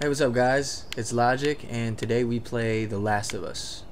Hey, what's up, guys? It's Logic, and today we play The Last of Us.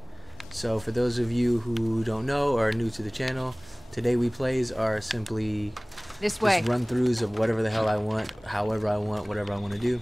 So, for those of you who don't know or are new to the channel, today we plays are simply This way. just run-throughs of whatever the hell I want, however I want, whatever I want to do.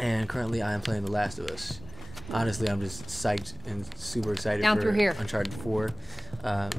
And currently, I am playing The Last of Us. Honestly, I'm just psyched and super excited Down for through here. Uncharted 4, um,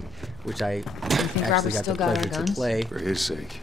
which I think actually Robert's got still the got pleasure to play For his sake.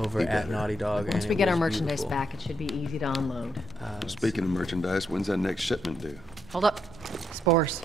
Over at. Naughty Dog. Once we get our merchandise beautiful. back, it should be easy to unload. Uh, Speaking of merchandise, when's that next shipment due? Hold up. Spores.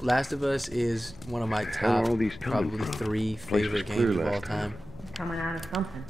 Last of Us is one of my top, all these probably from? three favorite games of all time. time. Coming out of something.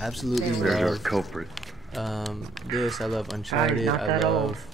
Absolutely There's There's our love culprit. um, this. I love Uncharted. not I that old. love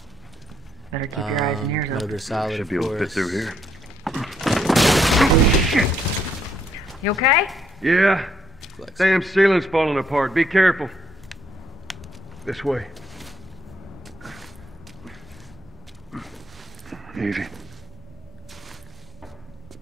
Better keep your eyes and um, ears open. Solid, Should of be able to fit through here. You okay? Yeah, Flex. damn ceiling's falling apart. Be careful. This way. Easy.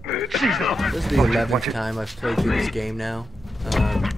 This is the eleventh time I've played through this game now. Um,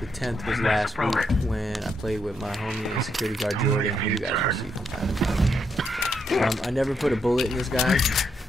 the tenth was last week when I played with my homie and security guard Jordan, who you guys will see from time to time. Um, I never put a bullet in this guy,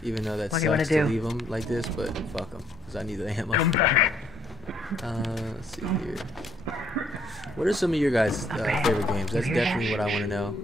even though that What do you wanna sucks to leave him like this, but fuck him, because I need the ammo. Uh, let's see here. What are some of your guys' uh, favorite games? That's definitely what I want to know.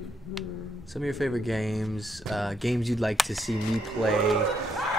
Some of your favorite games, uh, games you'd like to see me play,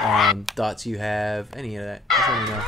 um, thoughts you have, any of that. Just let me know.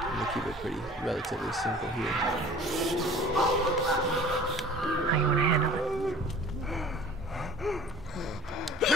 I'm gonna keep it pretty relatively simple here. How you want to handle it?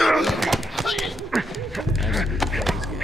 Absolutely love this game.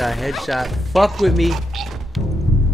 Headshot, headshot. Fuck with me.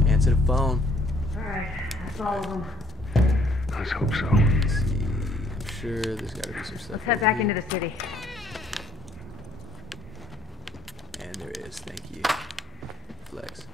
Answer the phone. Alright, that's all of them. Let's hope so. Let's see. I'm sure there's gotta be some stuff. Let's head back here. into the city. And there is, thank you. Flex.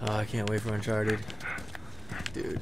Oh, I can't wait for Uncharted. Dude,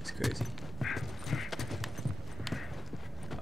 it's crazy.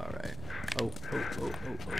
Alright. Oh, oh, oh.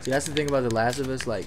See, that's the thing about The Last of Us, like,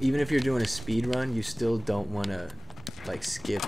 even if you're doing a speed run, you still don't want to, like, skip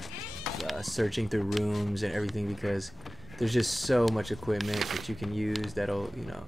uh, searching through rooms and everything because there's just so much equipment that you can use that'll, you know,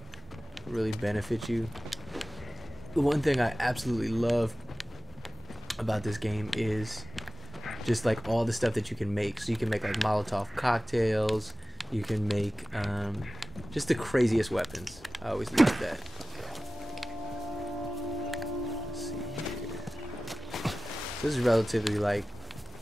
really benefit you. The one thing I absolutely love about this game is just like all the stuff that you can make. So you can make like Molotov cocktails, you can make um, just the craziest weapons. I always love that. Let's see here. So this is relatively like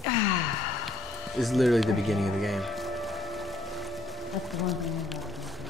this is literally the beginning of the game.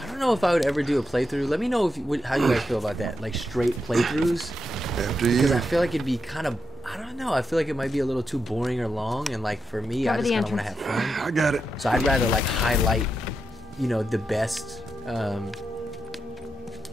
I don't know if I would ever do a playthrough. Let me know if you, how you guys feel about that, like straight playthroughs, After because. I feel like it'd be kind of I don't know. I feel like it might be a little too boring or long, and like for me, I just the kind of want to have fun. I got it. So I'd rather like highlight, you know, the best, um,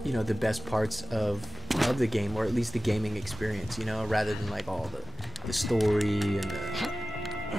you know, the best parts of of the game, or at least the gaming experience, you know, rather than like all the the story and the,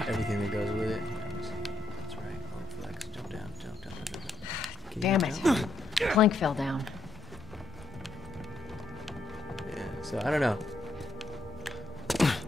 everything that goes with it. Let me see. That's right. Flex. Jump down. Jump down. Jump down. Damn it. down? Plank fell down. Yeah. So I don't know.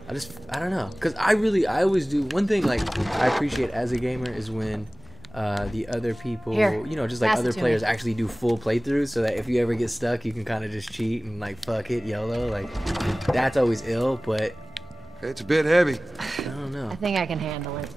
I just I don't know, cause I really I always do one thing like I appreciate as a gamer is when uh, the other people, Here, you know, just like pass other players me. actually do full playthroughs, so that if you ever get stuck, you can kind of just cheat and like fuck it, YOLO. Like that's always ill, but It's a bit heavy. I don't know. I think I can handle it.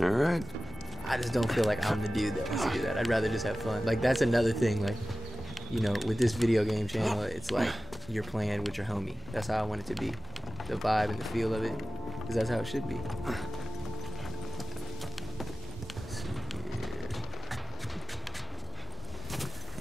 All right. I just don't feel like I'm the dude that wants to do that. I'd rather just have fun. Like that's another thing. Like you know, with this video game channel, it's like you're playing with your homie. That's how I want it to be. The vibe and the feel of it, because that's how it should be.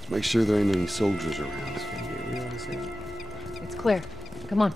Let's make sure there ain't any soldiers around. Just gonna get real in a second. It's clear. Come on.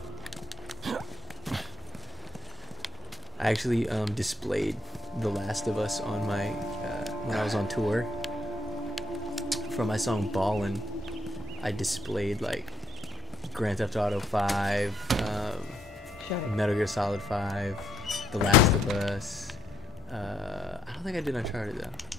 I actually um, displayed The Last of Us on my uh, when I was on tour for my song "Ballin'." I displayed like Grand Theft Auto 5, um, Metal Gear Solid 5, The Last of Us. Uh, I don't think I did Uncharted though.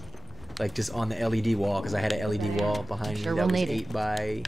Like just on the LED wall because I had an LED wall behind Sure me that we'll was need it. eight by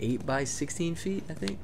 eight by sixteen feet, I think.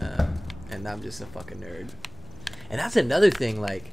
Uh, and I'm just a fucking nerd. And that's another thing. Like,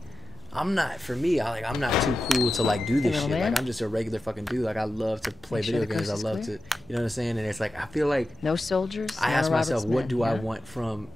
I'm not for me. I like I'm not too cool to like do this shit. man. Like I'm just a regular fucking dude. Like I love to play sure video games. I love clear. to, you know what I'm saying? And it's like I feel like No soldiers. I ask myself, what do I want from,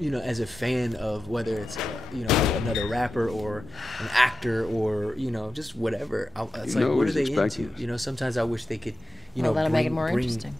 you know, as a fan of whether it's, uh, you know, another rapper or an actor or, you know, just whatever. I, it's You like, what are they into? us. You know, sometimes I wish they could, you well, know, that'll bring, make it more bring, interesting.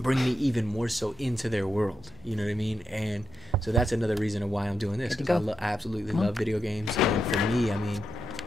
bring me even more so into their world. You know what I mean? And so that's another reason of why I'm doing this. because I, lo- I absolutely Come on. love video games. And for me, I mean,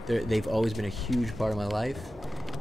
they've always been a huge part of my life.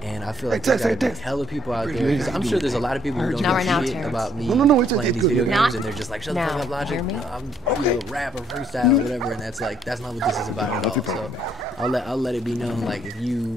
And I feel like Tess, there's hey, gotta be Tess. hella people out there. lady, 'cause how you I'm sure there's a lot of people who don't you Not give right a now, shit about me No, no, no, it's- playing it's these good, video good. games, Not and they're just like, shut the fuck up, Logic. hear me? I'm you know, rapper, freestyle, or whatever, and that's like that's not what this is about at all. So. I'll let I'll let it be known. Like if you You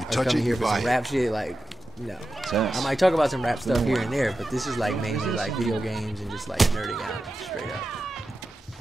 are touch coming it, here for some rap shit, like no. Tess. I might talk about some rap stuff mm. here and there, but this is like mainly like video games and just like nerding out straight up.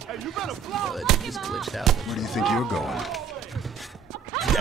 Oh, it just glitched out. Where do you think you're going?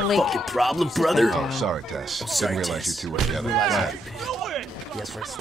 Link. Fucking problem, brother. Oh, sorry, Tess. sorry, Didn't realize Tess. you two were together. Realize Go I ahead. could pin. Yes, first.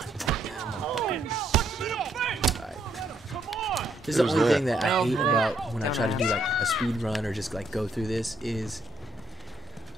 This is the only that? thing that I Oh, hate about when I try to do like a speed run or just like go through this is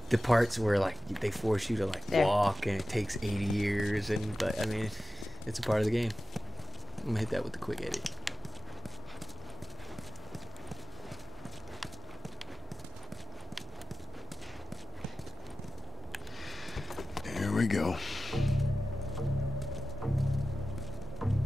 the parts where like they force you to like There. walk and it takes 80 years and but I mean it's a part of the game. I'm gonna hit that with the quick edit. Here we go.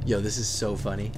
Yo, this is so funny.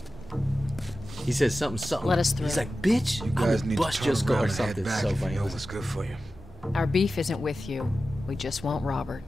He says something, something. Let us through. He's like, bitch, You I'm guys need to bust turn your skull around or something. back So if you funny. know what's good for you. Our beef isn't with you. We just want Robert.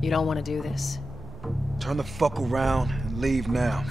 You don't want to do this. Turn the fuck around and leave now.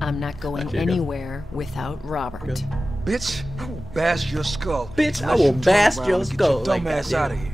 I'm not going Okay, go. anywhere without Robert. Bitch, I will bash your skull. Bitch, I will you bash your and get skull, Your like, dumb ass out of here.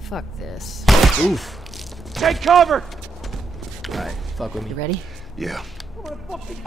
Fuck this. Oof. Take cover! Alright, fuck with me. You ready? Yeah.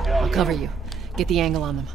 I'll cover you. Get the angle on them.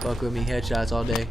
Fuck with me, headshots all day.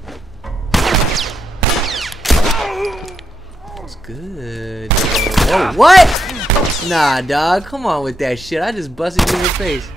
It's good. Whoa, what? Nah, dog. Come on with that shit. I just busted you in the face.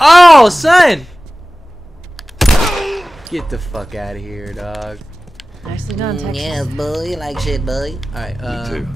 Oh, son! Get the fuck out of here, dog. Nicely done, Texas. Yeah, boy. You like shit, boy. Alright, Me um. too.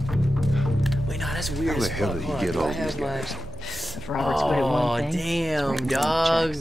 Wait, no, that's weird How as the hell did he get all these guys? If Robert's good at Oh, one thing, damn, dog.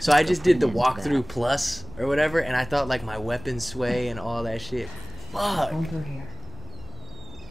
So I just did the Still pretty walkthrough plus or whatever, and I thought like my weapon sway and all that shit. Fuck, Going through here.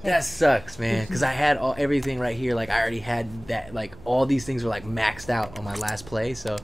that sucks, man. Because I had all everything right here. Like I already had that. Like all these things were like maxed out on my last play. So,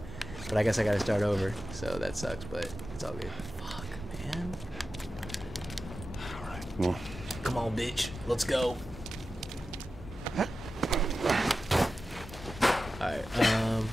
but I guess I got to start over. So that sucks, but it's all good. Fuck, man. Come on. Come on, bitch. Let's go. Alright, um.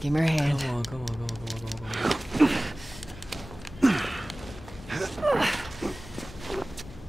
Give me your hand. Come on, come on, come on, come on, come on, come on.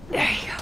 There you go.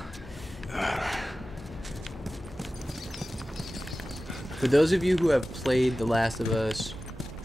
For those of you who have played The Last of Us,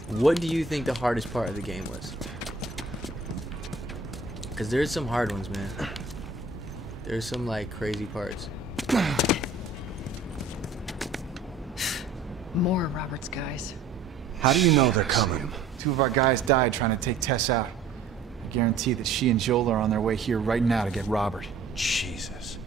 what do you think the hardest part of the game was? Because there's some hard ones, man. There's some like crazy parts. More of Robert's guys. How do you know they're coming? Two of our guys died trying to take Tess out. I guarantee that she and Joel are on their way here right now to get Robert. Jesus.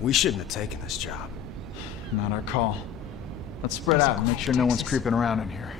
We shouldn't have taken this job. Not our call. Let's spread out and make sure no one's creeping around in here.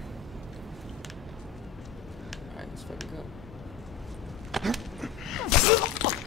Alright, let's fucking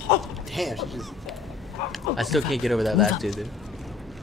go. Damn, she just. I still can't get over that last dude, dude.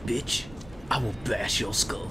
Bitch, I will bash your skull.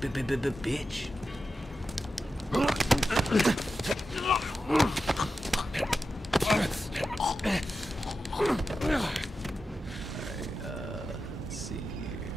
B-b-b-b-bitch. Alright, uh, let's see here.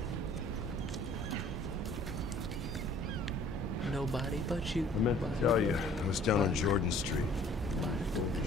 Nobody but you. I meant to tell you. I was down on Jordan Street.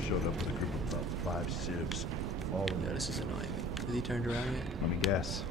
Showed up with a group of about five civs. All of No, this is annoying me. Is he turned around yet? Let me guess.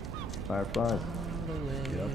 Fire five. Yep.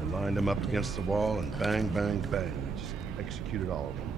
I lined them up against the wall and bang, bang, bang. Just executed all of them.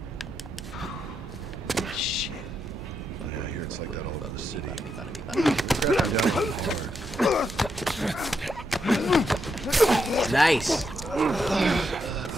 Shit. Yeah, I hear it's like that all over the city. Nice.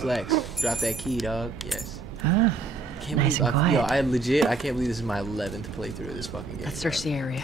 Flex. Drop that key, dog. Yes. Ah, Can't Nice believe and I, yo. I legit I can't believe this is my 11th playthrough of this fucking game. let's search the area.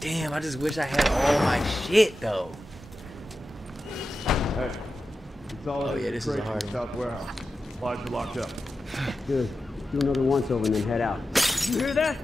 Damn, I just wish I had all my shit though. Hey, Oh, yeah, this is a hard one. South warehouse. Supplies are locked up. Good. Do another once over and then head out. You hear that?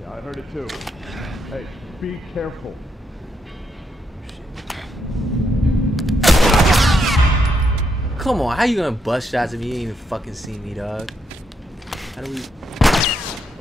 Yeah, I heard it too. Hey, be careful. Come on, how you gonna bust shots if you ain't even fucking see me, dog? How do we?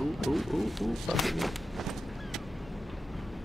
Ooh, ooh, ooh, ooh, fuck with me.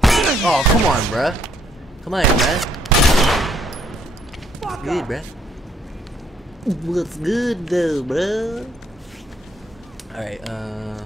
Oh, come on, bruh. Come on, bruh. What's good, bruh? What's good, though, bruh? Alright, uh.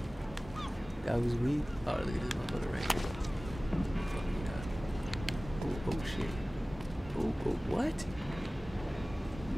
That was weak. Oh, look at this motherfucker right here. Fucking, Oh, oh, shit. Oh, oh, what?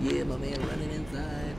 Yeah, my man running inside.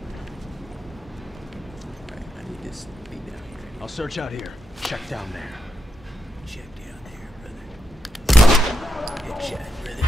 Alright, I need this to be down here. I'll search out here. Check down there. Check down there, brother. Headshot, brother.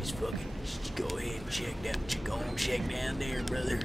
Just fucking, just go ahead and check down, check, go and check down there, brother.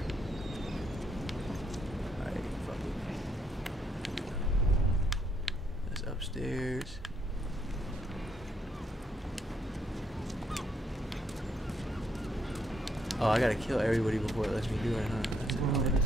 Alright, fuck. That's upstairs. Oh, I gotta kill everybody before it lets me do it, huh? That's how it is.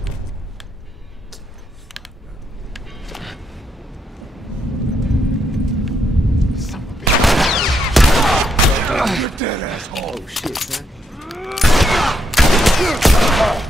You're dead, asshole. Oh shit, son.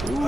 Ooh.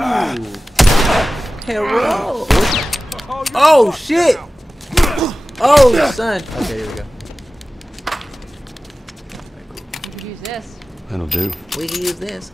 Hero. Oh, oh shit. Oh son. Okay, here we go. You could use this. That'll do. We can use this.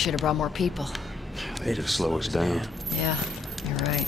Should have brought more people. They'd have slowed us down. Yeah, you're right.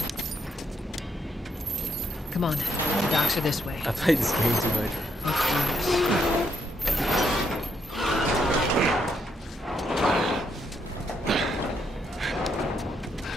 Come on, the docks are this way. I played this game too much. Let's do this.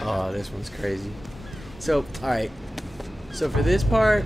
Oh, this one's crazy. So, all right. So for this part,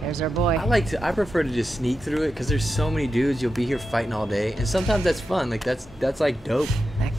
There's our boy. I like to. I prefer to just sneak through it because there's so many dudes. You'll be here fighting all day, and sometimes that's fun. Like that's that's like dope.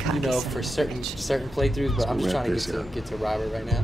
That you know, for certain bitch. certain playthroughs, but I'm just trying to get to up. get to Robert right now,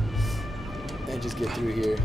and just get through here.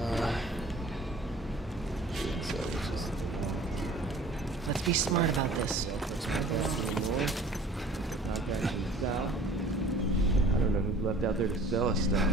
Uh, so it's just Let's be smart about this. I don't know who's left out there to sell us stuff.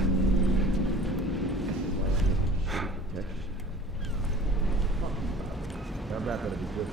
Now that better be good.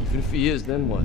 Even if he is, then what?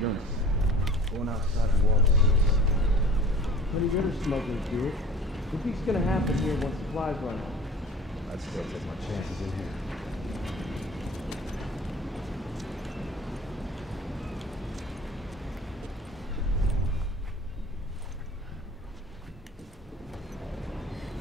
Jonas, going outside the walls. But he better smoking, dude. What think's gonna happen here once supplies run out? I'd still take my chances in here.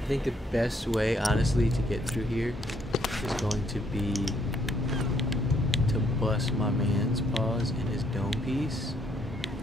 Think the best way, honestly, to get through here is going to be to bust my man's paws in his dome piece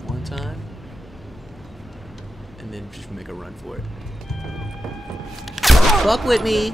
one time, and then just make a run for it. Fuck with me.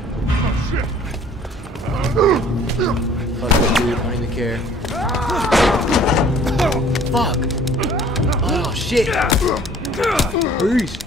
Fuck with dude. I don't even care. Fuck. Oh shit. Peace.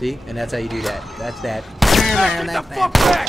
Alright, let's go. See? And that's how you do that. That's that. Get the fuck back!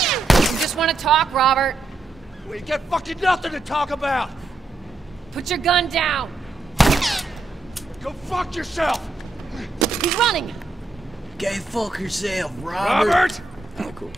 You just want to talk, Robert. We got fucking nothing to talk about! Put your gun down. Go fuck yourself! He's running. Okay, fuck yourself, Robert. Robert! Oh, cool.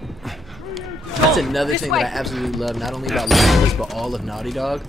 That's another This thing way. that I absolutely love, not only about Last of but all of Naughty Dog,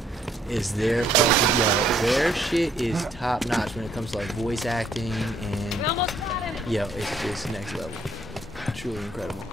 is their fucking, yo, their shit is top notch when it comes to like voice acting and We almost got him. yo, it's just next level. Truly incredible.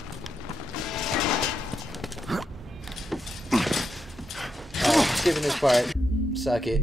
skipping this part. Suck it.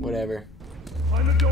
Whatever.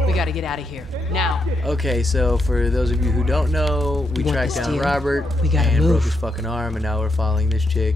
We gotta get out of here. Now. Okay, so for those of you who don't know, we want tracked down deal? Robert We gotta and broke his fucking arm, and now we're following this chick.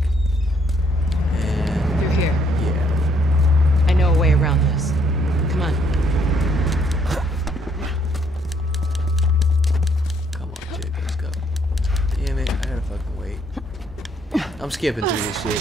And Through here. yeah, I know a way around this. Come on. I'm skipping through this shit.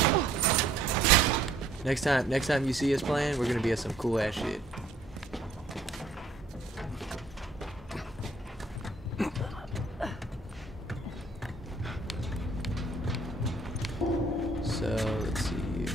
Next time, next time you see us playing, we're gonna be at some cool ass shit. So let's see.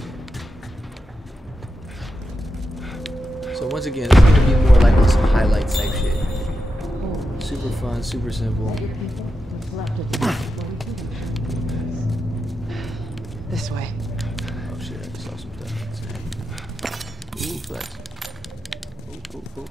So once again, it's gonna be more like some highlights type shit. Super fun, super simple. This way. Oh shit, I just saw some stuff. Ooh, flex. Ooh, ooh, ooh.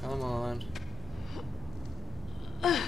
Come on.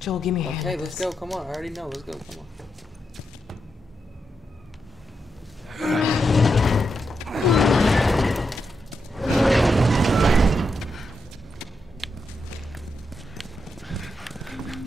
Joel, give me a hand. Okay, let's go. Come on. I already know. Let's go. Come on.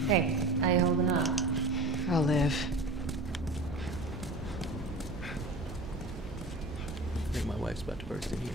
Hey, how you holding up? I'll live. I think my wife's about to burst in here.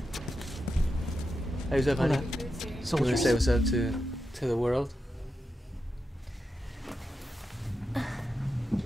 Hey, what's up, Hold honey? up. You want to say what's up to to the world?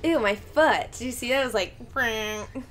Ew, my foot. Did you see that? It was like.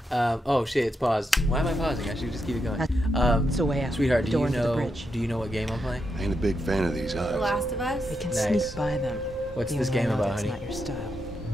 Um, oh shit, it's paused. Why am I pausing? I should just keep it going. Um, It's a way out. sweetheart, do you into the know? Do you know what game I'm playing? I ain't a big fan of these eyes. The. Last of Us? We can Nice. sneak by them. What's You this game about, that's honey? not your style.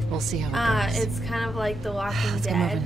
We'll see how it Uh, goes. it's kind of like The Walking Let's Dead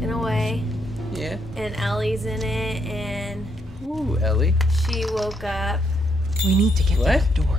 in a way. Yeah. And Ellie's in it, and Ooh, Ellie. she woke up. We need to get What? to the door.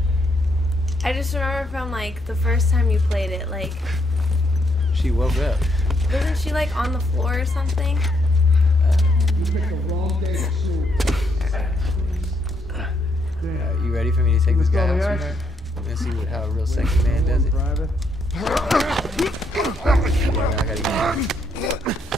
I just remember from like the first time you played it, like, She woke up. wasn't she like on the floor or something? Uh, you ready for me to take this guy out, sweetheart? I'm see what, how a real sexy man does it. Private. Yeah, I gotta get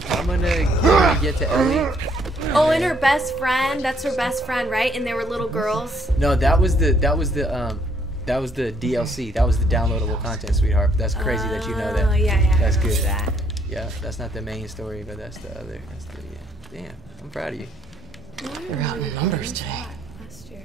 I'm gonna, get to Ellie. Oh, and her best friend. That's her best friend, right? And they were little girls. No, that was the that was the um that was the DLC. That was the downloadable content, sweetheart. That's crazy that you know that. Oh, that. yeah, yeah. That's remember good. That. Yeah, that's not the main story, but that's the other. That's the yeah. Damn, I'm proud of you. We're out in numbers today. Last year.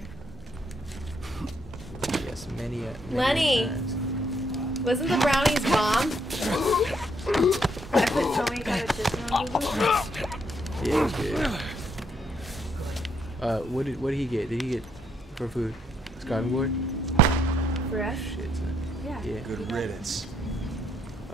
Yes, many. Uh, many Lenny. times. Wasn't the brownies bomb? I put so many kind of chips on Yeah, good. Uh, what did what did he get? Did he get for food? Scarving board? For us? Shit, son. Yeah. Yeah. Good riddance.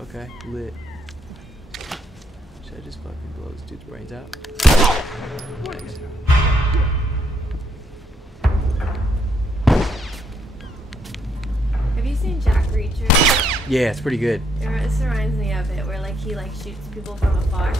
Okay, lit. Should I just fucking blow this dude's brains out? Nice. Seen Jack Reacher? Yeah, it's pretty good. It This reminds me of it, where like he like shoots people from afar. I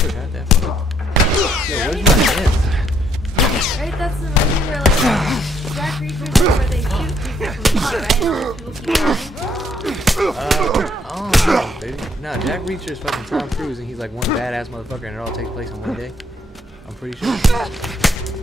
forgot that. Yo, where's my hand? Right? That's the movie where like Jack Reacher's is where they shoot people from afar, right? And like, people keep dying. Uh, oh, baby. Nah, Jack Reacher is fucking Tom Cruise, and he's like one badass motherfucker, and it all takes place in one day. I'm pretty sure.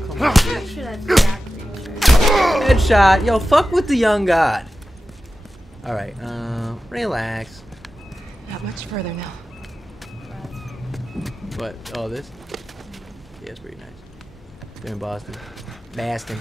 Come on, bitch. Headshot. Yo, fuck with the young god. All right. Um, relax. Not much further now. What? Oh, this? Yeah, it's pretty nice. They're in Boston. Boston.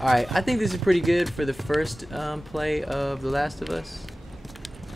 Alright, I think this is pretty good for the first um, play of The Last of Us.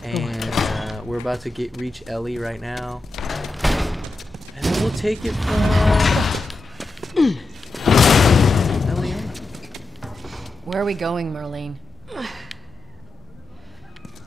And uh, we're about to get reach Ellie right now. And then we'll take it from... Where are we going, Marlene?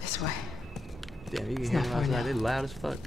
This way. Damn, you can It's hear not them far outside. They're loud as fuck.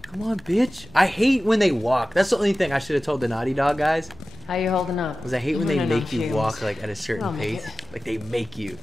Come on, bitch. I hate when they walk. That's the only thing I should have told the Naughty Dog guys. How you holding up? Because I hate when they make you fumes. walk like at a certain oh I'll pace. Like they make you.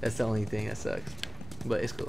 That's the only thing that sucks. But it's cool.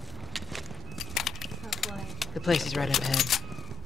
Oh boy. The place is right up ahead.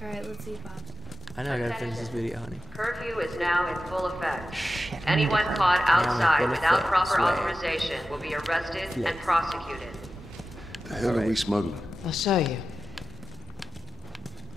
Alright, let's see, Bob. I know I gotta finish this video, honey. Curfew is now in full effect. Anyone caught outside without effect, proper swag. authorization will be arrested Flex. and prosecuted. The hell are we smuggling? I'll show you.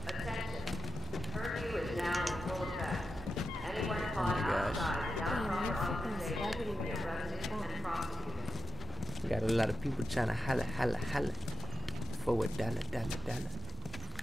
Attention. Curfew is now in full effect. Anyone oh caught Oh gosh. outside without proper authorization will be arrested and prosecuted. Got a lot of people trying to holla, holla, holla. For a dollar, dollar, dollar.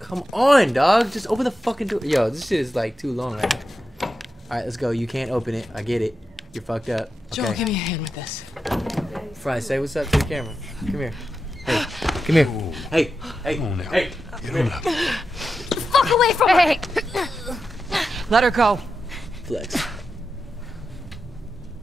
Come on, dog. Just open the fucking door. Yo, this shit is like too long right now. Alright, let's go. You can't open it. I get it. You're fucked up. Joel, Okay. give me a hand with this. Fry, say what's up to the camera. Come here. Hey, come here. Hey, hey, Come on now. hey. Get on up. Fuck away from Hey! Let her go. Flex.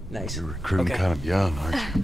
Nice. You're recruiting Okay. kind of young, aren't you?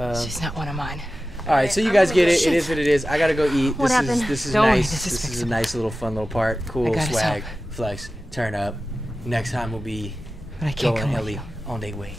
Um, She's not one of mine. All right, so you guys get it. It is what it is. I gotta go eat. What this is this is Don't nice. this is This is a nice little fun little part. Cool I got us swag. up. Flex. Turn up. Next time will be But I can't and come Ellie on their way.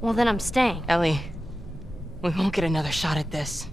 Well, then I'm staying. Ellie, we won't get another shot at this.